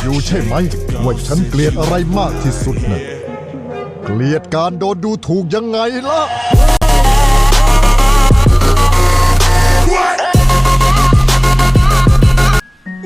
อยู่ใช่ไหมว่าฉันเกลียดอะไรมากที่สุดนะเกลียดการโดนดูถูกยังไงล่ะ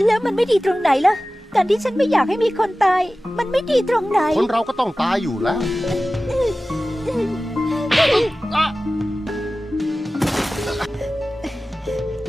แล้วมันไม่ดีตรงไหนล่ะ การที่ฉันไม่อยากให้มีคนตาย มันไม่ดีตรงไหน คนเราก็ต้องตายอยู่แล้ว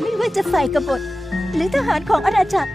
ไม่ว่าจะฝ่ายกบฏ หรือทหารของอาณาจักร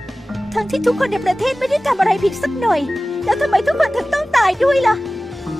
ทั้งที่ทุกคนในประเทศไม่ได้ทำอะไรผิดสักหน่อย แล้วทำไมทุกคนถึงต้องตายด้วยล่ะ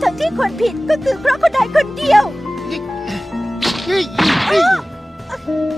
ทั้งที่คนผิดก็คือเพราะคนใดคนเดียวยี่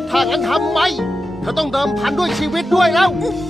ถ้างั้นทำไมเธอต้องเดิมพันด้วยชีวิตด้วยแล้ว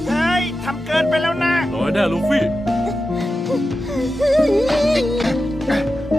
เฮ้ยทำเกินไปแล้วนะน้อยแน่ลูฟี่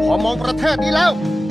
พอมองประเทศนี้แล้ว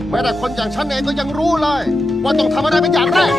แม้แต่คนอย่างฉันเองก็ยังรู้เลย ว่าต้องทำอะไรเป็นอย่างแรก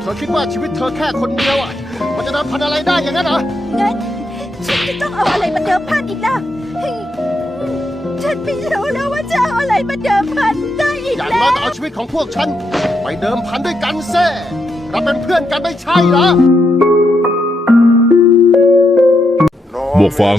เธอคิดว่าชีวิตเธอแค่คนเดียวอะ มันจะเดิมพันอะไรได้อย่างนั้นเหรอ งั้นฉันจะต้องเอาอะไรมาเดิมพันอีกล่ะฉันไม่รู้แล้วว่าจะเอาอะไรมาเดิมพันได้อีกอย่างแล้น้อวยก็เอาชีวิตของพวกฉัน ไปเดิมพันด้วยกันเซ่เราเป็นเพื่อนกันไม่ใช่เหรอบวกฟัง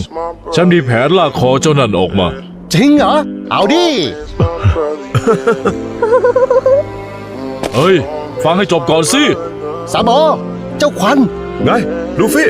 ฉันมีแผนลากคอเจ้านั่นออกมา จริงเหรอ เอาดิ เฮ้ย ฟังให้จบก่อนสิ สาโบเจ้าควัน ไง ลูฟี่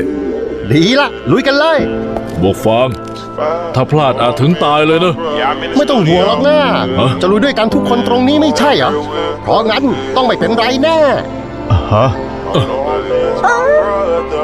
ดีละลุยกันเลย บวกฟังถ้าพลาดอาจถึงตายเลยนะ ไม่ต้องห่วงหรอกนะฮะ จะลุยด้วยกันทุกคนตรงนี้ไม่ใช่เหรอเพราะงั้นต้องไม่เป็นไรแน่ ฮะ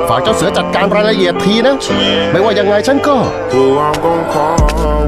ฝากเจ้าเสือจัดการรายละเอียดทีนะ ไม่ว่ายังไงฉันก็ Who I'm gon' call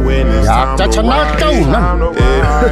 when it's อยากจะชนะเจ้านั่น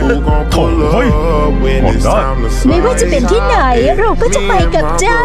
Who gon' pull Thôi, up when hồn it's đó. time to ไม่ว่าจะเป็นที่ไหน เราก็จะไปกับเจ้า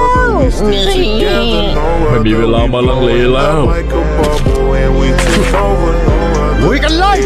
ไม่มีเวลามาลังเลแล้ว like a bubble and we took over. ลุยกันเลย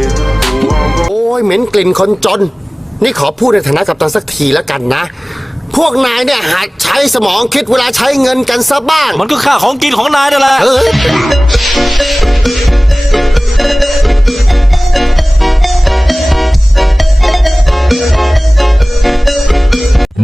โอ้ยเหม็นกลิ่นคนจน นี่ขอพูดในฐานะกัปตันสักทีแล้วกันนะ พวกนายเนี่ยหัดใช้สมองคิดเวลาใช้เงินกันซะบ้าง มันก็ค่าของกินของนายนั่นแหละเออ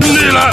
นี่แหละ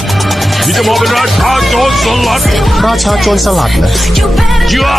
ที่จะบอกเป็นราชาโจรสลัดราชาโจรสลัดนะย่า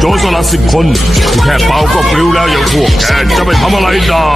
โจรสลัดสิบคนที่แค่เป่าก็ปลิวแล้วอย่างพวกแกจะไปทำอะไรได้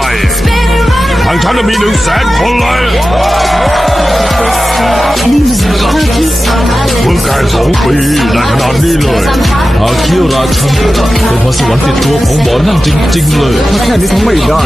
ทางฉันน่ะมีหนึ่งแสนคนเลยเพิ่งแค่สองปีได้ขนาดนี้เลยอาคิราชันเป็นพรสวรรค์ติดตัวของหมอนั่นจริง ๆ เลยแค่นี้ทำไม่ได้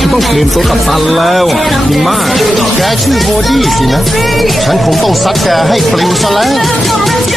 ฉันต้องเปลี่ยนตัวกับตันแล้วดีมาก แกชื่อโฮดี้สินะ ฉันคงต้องซัดแกให้ปลิวซะแล้ว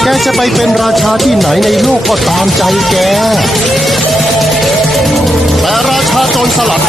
แกจะไปเป็นราชาที่ไหนในโลกก็ตามใจแกแต่ราชาโจรสลัด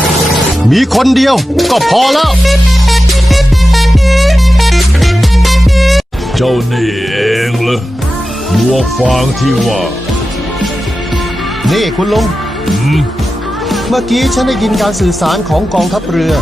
มีคนเดียวก็พอแล้ว เจ้านี่เองเลยบวกฟางที่ว่านี่คุณลุงเมื่อกี้ฉันได้ยินการสื่อสารของกองทัพเรือ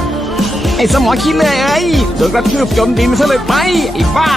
ไอ้สมอขี้เลยไอ้โดนกระทืบจมดินซะเลยไป ไอ้บ้า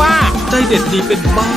บ้า ใจเด็ดดีเป็นบ้า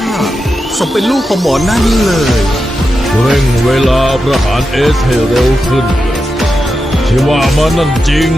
สมเป็นลูกของหมอนั่นเลย เร่งเวลาประหารเอสให้เร็วขึ้นเลย ที่ว่ามันนั่นจริง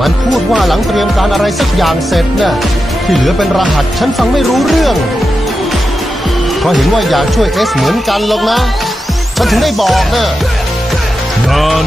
มันพูดว่าหลังเตรียมการอะไรสักอย่างเสร็จน่ะที่เหลือเป็นรหัสฉันฟังไม่รู้เรื่อง เพราะเห็นว่าอยากช่วยเอสเหมือนกันหรอกนะ ฉันถึงได้บอกนะงาน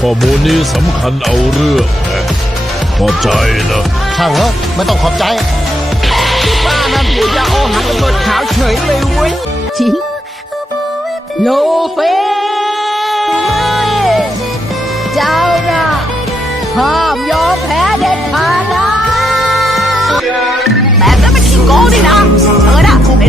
ข้อมูลนี้สำคัญเอาเรื่องนะขอบใจนะช่างเหอะไม่ต้องขอบใจบ้านั่นพูดจะโอหักระเบิดขาวเฉยเลยเว้ยจริงโล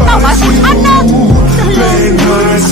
เป้าหมายของฉันนะ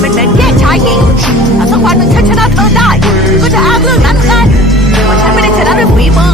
เป็นเด็กแยกชายหญิงถ้าสักวันหนึ่งฉันชนะเธอได้ ก็จะอ้างเรื่องนั้นกันว่าฉันไม่ได้ชนะด้วยฝีมือ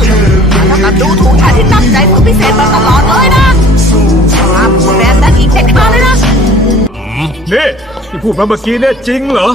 เท่ากับดูถูกฉันที่ตั้งใจฝึกพิเศษมาตลอดเลยนะห้ามพูดแบบนั้นอีกเด็ดขาดเลยนะนี่ที่พูดมาเมื่อกี้เนี่ยจริงเหรอ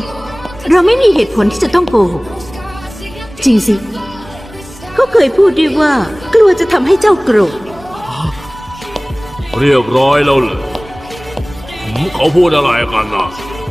เราไม่มีเหตุผลที่จะต้องโกหก จริงสิเขาเคยพูดด้วยว่ากลัวจะทำให้เจ้าโกรธ เรียบร้อยแล้วเหืม เขาพูดอะไรกันนะ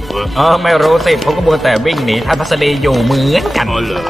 เออเออไม่รู้สิผมก็มัวแต่วิ่งหนีท่านพัสดีอยู่เหมือนกันอ๋อเหรอ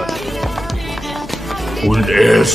คุณเอส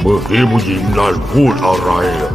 เมื่อกี้ผู้หญิงนั่นพูดอะไรอะ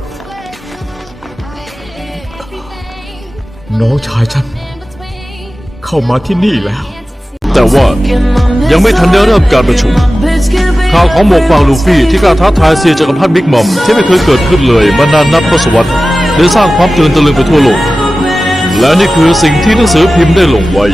น้องชายฉัน เข้ามาที่นี่แล้ว แต่ว่ายังไม่ทันได้เริ่มการประชุม ข่าวของหมวกฟางลูฟี่ที่กล้าท้าทายเสียจักรพรรดิบิ๊กมัมที่ไม่เคยเกิดขึ้นเลยมานานนับทศวรรษ ได้สร้างความตื่นตะลึงไปทั่วโลก และนี่คือสิ่งที่หนังสือพิมพ์ได้ลงไว้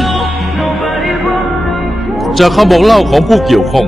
จากคำบอกเล่าของผู้เกี่ยวข้อง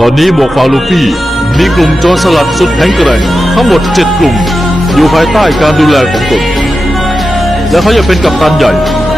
ตอนนี้หมวกฟาลูฟี่มีกลุ่มโจรสลัดสุดแข็งแกร่งทั้งหมด7กลุ่ม อยู่ภายใต้การดูแลของตนและเขายังเป็นกัปตันใหญ่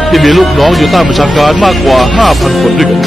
ที่มีลูกน้องอยู่ใต้บัญชาการมากกว่า 5,000 คนด้วยกัน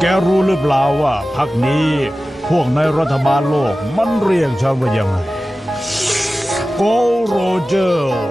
แกรู้หรือเปล่าว่าพักนี้ พวกในรัฐบาลโลกมันเรียกฉันว่ายังไง โกโรเจอร์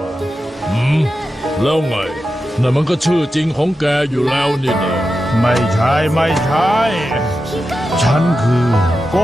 แล้วไงนั่นมันก็ชื่อจริงของแกอยู่แล้วนี่นะไม่ใช่ไม่ใช่ ฉันคือโก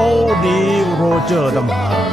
ดีโรเจอร์ต่างหาก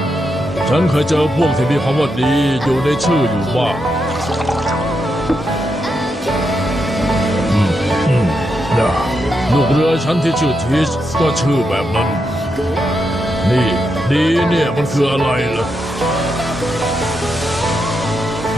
ฉันเคยเจอพวกที่มีคำว่าดีอยู่ในชื่ออยู่บ้างอืมอืมนะลูกเรือฉันที่ชื่อทิชก็ชื่อแบบนั้น นี่ดีเนี่ยมันคืออะไรล่ะเ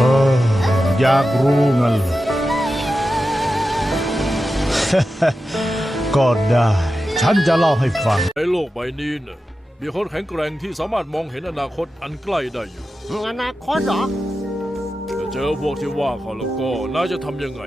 อออยากรู้งั้นเหรอ ก็ได้ ฉันจะเล่าให้ฟัง ในโลกใบนี้น่ะมีคนแข็งแกร่งที่สามารถมองเห็นอนาคตอันใกล้ได้อยู่อนาคตเหรอถ้าเจอพวกที่ว่าเขาแล้วก็นายจะทำยังไง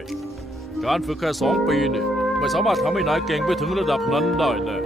การฝึกแค่สองปีเนี่ยไม่สามารถทำให้นายเก่งไปถึงระดับนั้นได้แน่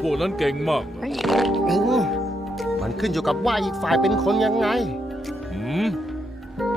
พวกนั้นเก่งมากนะอืมมันขึ้นอยู่กับว่าอีกฝ่ายเป็นคนยังไง หืม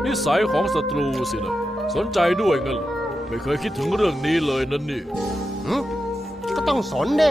นิสัยของศัตรูสินะสนใจด้วยงั้นเหรอไม่เคยคิดถึงเรื่องนี้เลยนั่นนี่ก็ต้องสนเด้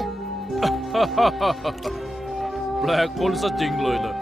แปลกคนซะจริงเลยนะ